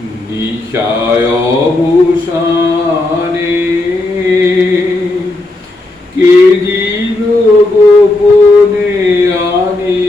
নিশায় অবসানে কে দিল গোপনে আনি?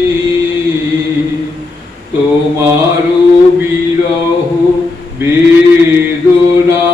তোমার বিরহ বেদনা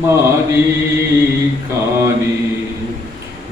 মানি খানি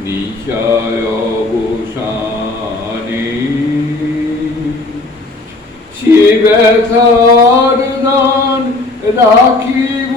নিশায় ব্যথার দান রাখিব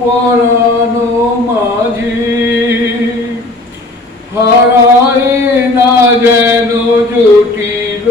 পরানো মাঝে। হারায় না যেন জটিল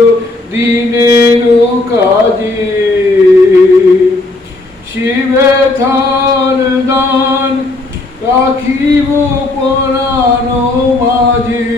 দিনের কাজে। সে ব্যথার দান রাখিব পরানো মাঝে।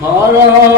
হারায়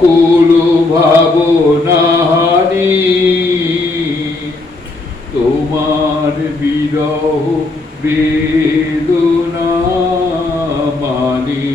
সকল ভাবনাহানি। তোমার বিরহ বেদনা মানি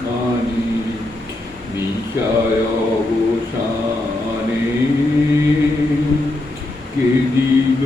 খানি বিষয় অবসানে। কে দিল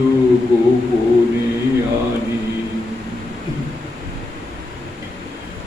গোপনে আনি?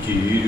চির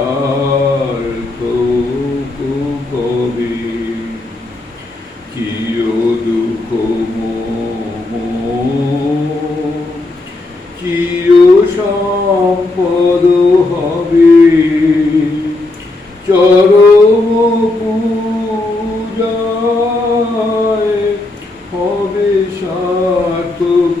হবে সার্থক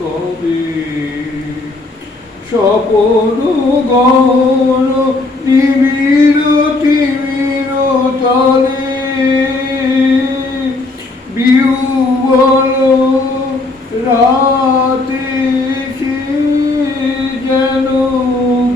কবে। স্বপন গণ নিবিড় তিমির তলে। বিউবল রাতে সে যেন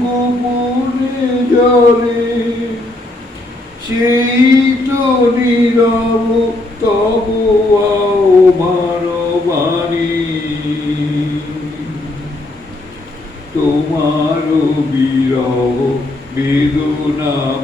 গোপনে জলে। সেই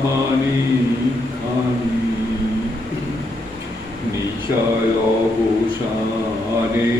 মানি খানি নিশায় অবসানে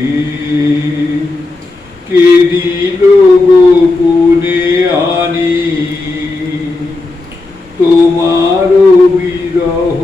কে দিল গোপনে আনি তোমার বিরহ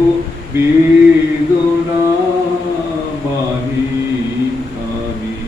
বেদনা মানি খানি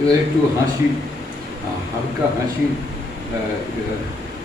এবার একটু হাসি হালকা হাসি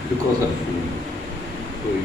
একটু কথা শুনুন ওই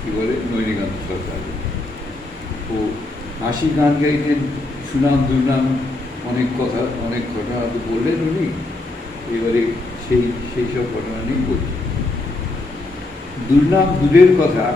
কী বলে? নৈনিকান্ত সরকার। ও হাসি গান গাইতেন, সুনাম দুর্নাম, অনেক কথা, অনেক ঘটনা তো বললেন উনি। এবারে সেই সেই সব ঘটনা নিয়েই বলছি দুর্নাম দুধের কথা,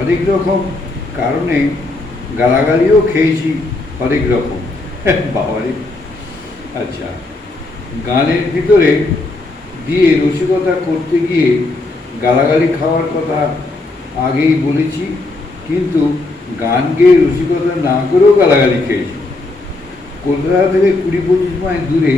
অনেক রকম কারণে গালাগালিও খেয়েছি অনেক রকম। বাবারে। আচ্ছা। গানের ভিতরে দিয়ে রসিকতা করতে গিয়ে গালাগালি খাওয়ার কথা আগেই বলেছি, কিন্তু গান গেয়ে রসিকতা না করেও গালাগালি খেয়েছি। কলকাতা থেকে কুড়ি পঁচিশ মাইল দূরে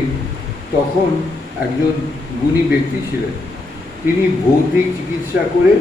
তখন একজন গুণী ব্যক্তি ছিলেন। তিনি ভৌতিক চিকিৎসা করে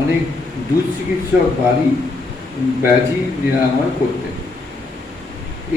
অনেক দুঃচিকিৎসক বাড়ি ব্যাধি নিরাময় করতেন।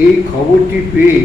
এই খবরটি পেয়ে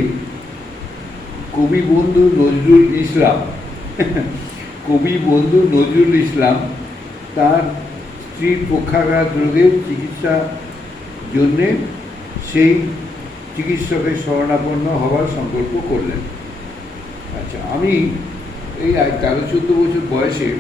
কবি বন্ধু নজরুল ইসলাম। কবি বন্ধু নজরুল ইসলাম তার স্ত্রীর পক্ষাঘাত রোগের চিকিৎসা জন্যে সেই চিকিৎসকের শরণাপন্ন হওয়ার সংকল্প করলেন। আচ্ছা আমি এই তেরো চোদ্দ বছর বয়সে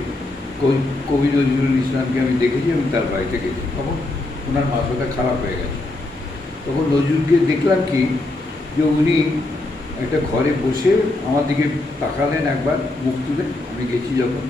কবি- নজরুল ইসলামকে আমি দেখেছি এবং তার বাড়িতে গেছি। তখন ওনার মাথাটা খারাপ হয়ে গেছে। তখন নজরুলকে দেখলাম কি যে উনি একটা ঘরে বসে আমার দিকে তাকালেন একবার, মুখ তুলে, আমি গেছি যখন।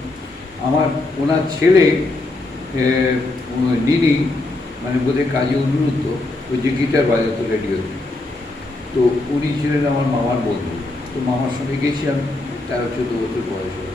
আমার ওনার ছেলে নিনি মানে বোধহয় কাজে অনুরুদ্ধ, ওই যে গিটার বাজাতো রেডিওতে তো উনি ছিলেন আমার মামার বন্ধু। তো মামার সঙ্গে গেছি আমি, তেরো, চোদ্দ বছর বয়স হবে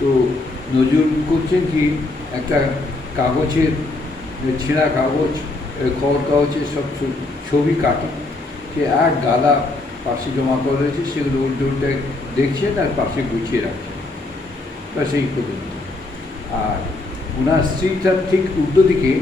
তো নজরুল করছেন কি, একটা কাগজের ছেঁড়া কাগজ খবর কাগজের সব ছবি কাটে। সে এক গাদা পাশে জমা করা রয়েছে সেগুলো উল্টে উল্টে দেখছেন আর পাশে গুছিয়ে রাখছেন। তা সেই পর্যন্ত আর ওনার স্ত্রীটার ঠিক উল্টো দিকে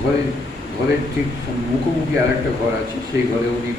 ঘরের ঘরের ঠিক মুখোমুখি আর একটা ঘর আছে, সেই ঘরে উনি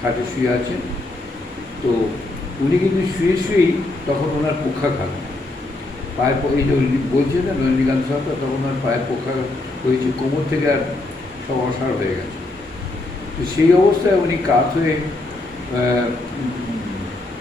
খাটে শুয়ে আছেন। তো উনি কিন্তু শুয়ে শুয়েই তখন ওনার পক্ষাঘাত পায়ের এই যে বলছে না, রজনীকান্ত সরকার, তখন ওনার পায়ের পক্ষাঘাত হয়েছে, কোমর থেকে আর সব অসাড় হয়ে গেছে। সেই অবস্থায় উনি কাত হয়ে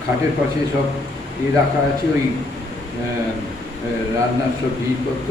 খাটের পাশে সব এ রাখা আছে, ওই রান্নার সব জিনিসপত্র।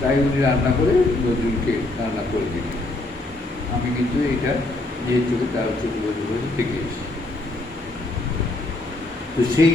তাই উনি রান্না করে নজরুলকে রান্না করে দিলেন। আমি কিন্তু এটা নিজের চোখে তার চোখে বসে দেখে এসেছি। তো সেই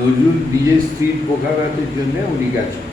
নজরুল নিজের স্ত্রীর পক্ষাঘাতের জন্য উনি গেছেন।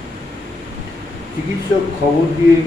চিকিৎসক খবর দিয়ে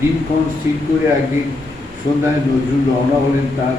দিনক্ষণ স্থির করে একদিন সন্ধ্যায় নজরুল রওনা হলেন তার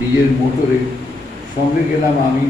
নিজের মোটরে। সঙ্গে গেলাম আমি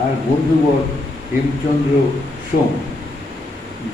আর বন্ধুবর হেমচন্দ্র সোম।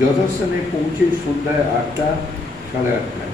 যথাস্থানে পৌঁছে সন্ধ্যায় আটটা, সাড়ে আটটায়।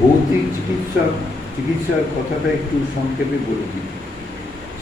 ভৌতিক চিকিৎসক, চিকিৎসার কথাটা একটু সংক্ষেপে বলে দিই।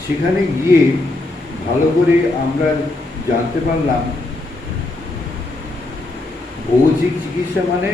সেখানে গিয়ে ভালো করে আমরা জানতে পারলাম, ভৌতিক চিকিৎসা মানে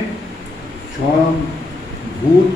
স্বয়ং ভূত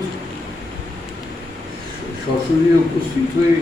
সশরীরে উপস্থিত হয়ে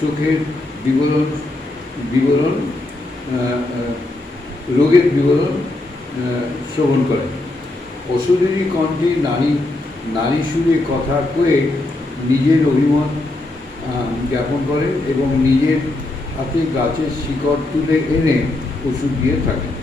চোখের বিবরণ বিবরণ রোগের বিবরণ শ্রবণ করে অশরীরী কণ্ঠে নারী নারী সুরে কথা কয়ে নিজের অভিমত জ্ঞাপন করে এবং নিজের হাতে গাছের শিকড় তুলে এনে ওষুধ দিয়ে থাকেন।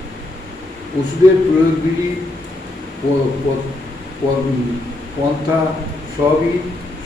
ওষুধের প্রয়োগবিধি প- প- প- পন্থা সবই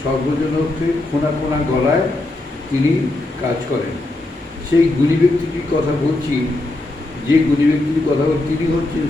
সর্বজনকে খোনা খোনা গলায় তিনি কাজ করেন। সেই গুণী ব্যক্তিটির কথা বলছি, যে গুণী ব্যক্তিটির কথা তিনি হচ্ছেন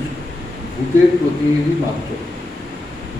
ভূতের প্রতিনিধি মাত্র।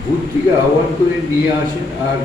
ভূতটিকে আহ্বান করে নিয়ে আসেন আর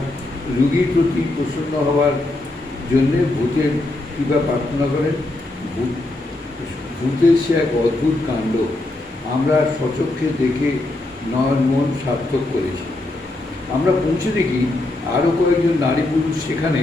রুগীর প্রতি প্রসন্ন হওয়ার জন্যে ভূতের কৃপা প্রার্থনা করেন। ভূত, ভূতের সে এক অদ্ভুত কাণ্ড। আমরা সচক্ষে দেখে নয়ন মন সার্থক করেছি। আমরা পৌঁছে দেখি আরও কয়েকজন নারী পুরুষ সেখানে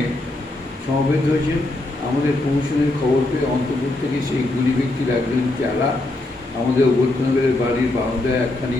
সমবেত হয়েছেন আমাদের পৌঁছনের খবর পেয়ে অন্তপুর থেকে সেই গুলি ব্যক্তির একজন চালা আমাদের অভ্যর্থনগরের বাড়ির বারান্দায় একখানি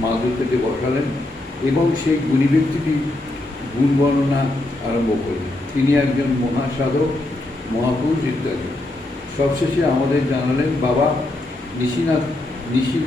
মাদুর পেতে বসালেন এবং সেই গুণী ব্যক্তিটি গুণ বর্ণনা আরম্ভ করলেন। তিনি একজন মহাসাধক, মহাপুরুষ ইত্যাদি। সবশেষে আমাদের জানালেন, বাবা, নিশিনাথ নিশি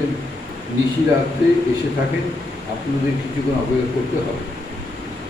নিশিরাত্রে এসে থাকেন। আপনাদের কিছুক্ষণ অপেক্ষা করতে হবে।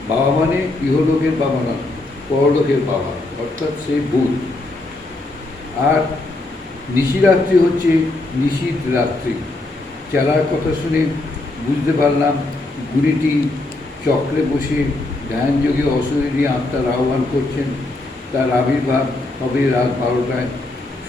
বাবা মানে ইহলোকের বাবা নয় পরলোকের বাবা, অর্থাৎ সে ভূত। আর নিশিরাত্রি হচ্ছে নিশীত রাত্রি। চেলার কথা শুনে বুঝতে পারলাম গুণিটি চক্রে বসে ধ্যানযোগে অশরীরী আত্মার আহ্বান করছেন। তার আবির্ভাব হবে রাত বারোটায়।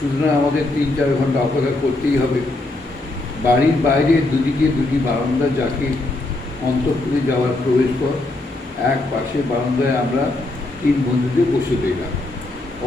সুতরাং আমাদের তিন চার ঘণ্টা অপেক্ষা করতেই হবে। বাড়ির বাইরে দুদিকে দুটি বারান্দা যাকে অন্তঃপুরে যাওয়ার প্রবেশ পথ। এক পাশে বারান্দায় আমরা তিন বন্ধুতে বসে রইলাম।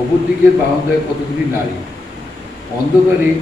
অপরদিকের বারান্দায় কতগুলি নারী। অন্ধকারে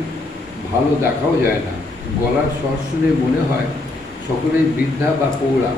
ভালো দেখাও যায় না। গলার স্বর শুনে মনে হয় সকলেই বৃদ্ধা বা পৌরা।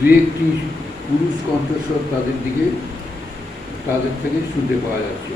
দু একটি পুরুষ কণ্ঠস্বর তাদের দিকে, তাদের থেকে শুনতে পাওয়া যাচ্ছে।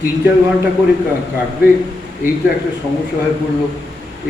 তিন চার ঘণ্টা করে কাটবে, এই তো একটা সমস্যা হয়ে পড়ল।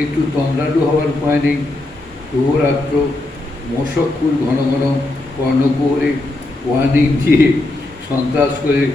একটু তন্দ্রালু হওয়ার উপায় নেই। অহরাত্র মশকুল ঘন ঘন কর্ণকুহরে ওয়ার্নিং দিয়ে সন্ত্রাস করে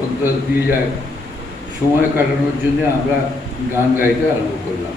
সন্ত্রাস দিয়ে যায়। সময় কাটানোর জন্য আমরা গান গাইতে আরম্ভ করলাম।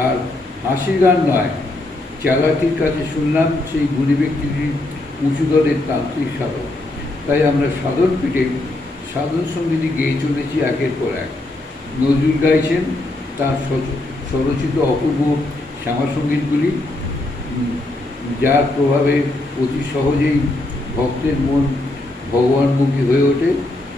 আর হাসির গান নয় চালাটির কাছে শুনলাম সেই গুণী ব্যক্তিটি উঁচু দলের তান্ত্রিক সাধক। তাই আমরা সাধন পিঠে সাধন সঙ্গীতি গেয়ে চলেছি একের পর এক। নজরুল গাইছেন তার স্ব- স্বরচিত অপূর্ব শ্যামাসঙ্গীতগুলি। যার প্রভাবে অতি সহজেই ভক্তের মন ভগবানমুখী হয়ে ওঠে।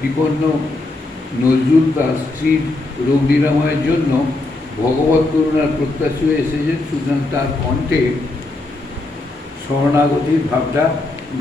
বিপন্ন নজরুল তার স্ত্রীর রোগ নিরাময়ের জন্য ভগবত করুণার প্রত্যাশী হয়ে এসেছেন সুতরাং তার কণ্ঠে শরণাগতির ভাবটা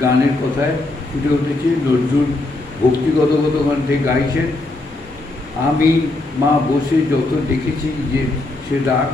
গানের কথায় ফুটে উঠেছে। নজরুল ভক্তিগতগত কণ্ঠে গাইছেন, আমি মা বসে যত দেখেছি যে সে ডাক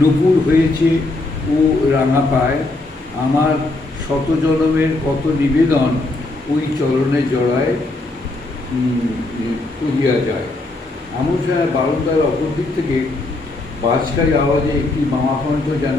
নুপুর হয়েছে ও রাঙা পায়, আমার শত জনমের কত নিবেদন ওই চরণে জড়ায় তুলিয়া যায়। আমন সাহেব বারন্দার অপর দিক থেকে বাজকারী আওয়াজে একটি মামাকণ্ঠ যেন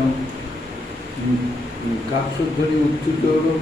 কাকসধ্বনি উচ্চুত হলো,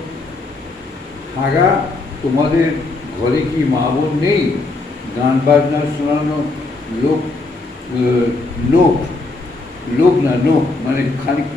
হাগা, তোমাদের ঘরে কি মা বোন নেই? গান বাজনা শোনানো লোক লোক লোক না নোক মানে খানিক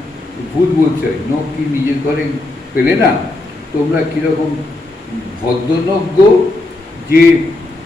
ভূত বলছে নখ কি নিজের ঘরে পেলে না? তোমরা কীরকম ভদ্রনজ্ঞ যে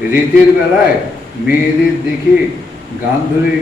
রেতের বেলায় মেয়েদের দেখে গান ধরে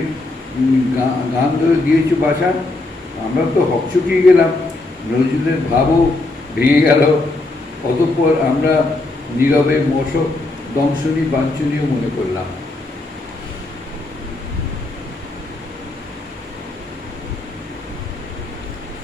গান ধরে দিয়েছ বাসা? আমরা তো হকচকিয়ে গেলাম। নজরুলের ভাবও ভেঙে গেল। অতঃপর আমরা নীরবে মশক দংশনী বাঞ্ছনীয় মনে করলাম।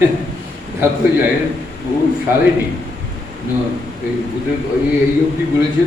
তারপরে যায়, ও সারেনি। এই ভূতের এই- অবধি বলেছেন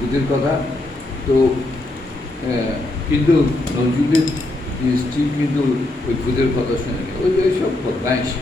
ভূতের কথা। তো কিন্তু নজরুলের স্ত্রী কিন্তু ওই ভূতের কথা শোনেনি ওই ওই সব বদমাইশ।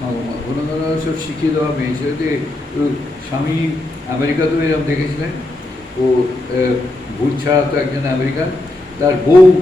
কোনো কোনো সব শিখিয়ে দেওয়া মেয়ে ছেলেদের তো স্বামী আমেরিকাতেও এরকম দেখেছিলেন। ও ভূত ছাড়া তো একজন আমেরিকান। তার বউ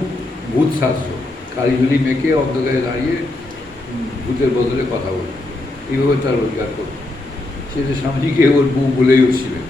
ভূত শাস্ত্র। কালীঝুলি মেখে অন্ধকারে দাঁড়িয়ে ভূতের বদলে কথা বলবে এইভাবে তার রোজগার করবে সে যে স্বামীজিকে ওর বউ বলেই উঠছিলেন।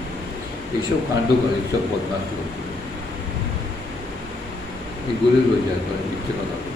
এইসব কাণ্ড করে, এইসব বদমাস লোক। এই বলে রোজগার করেন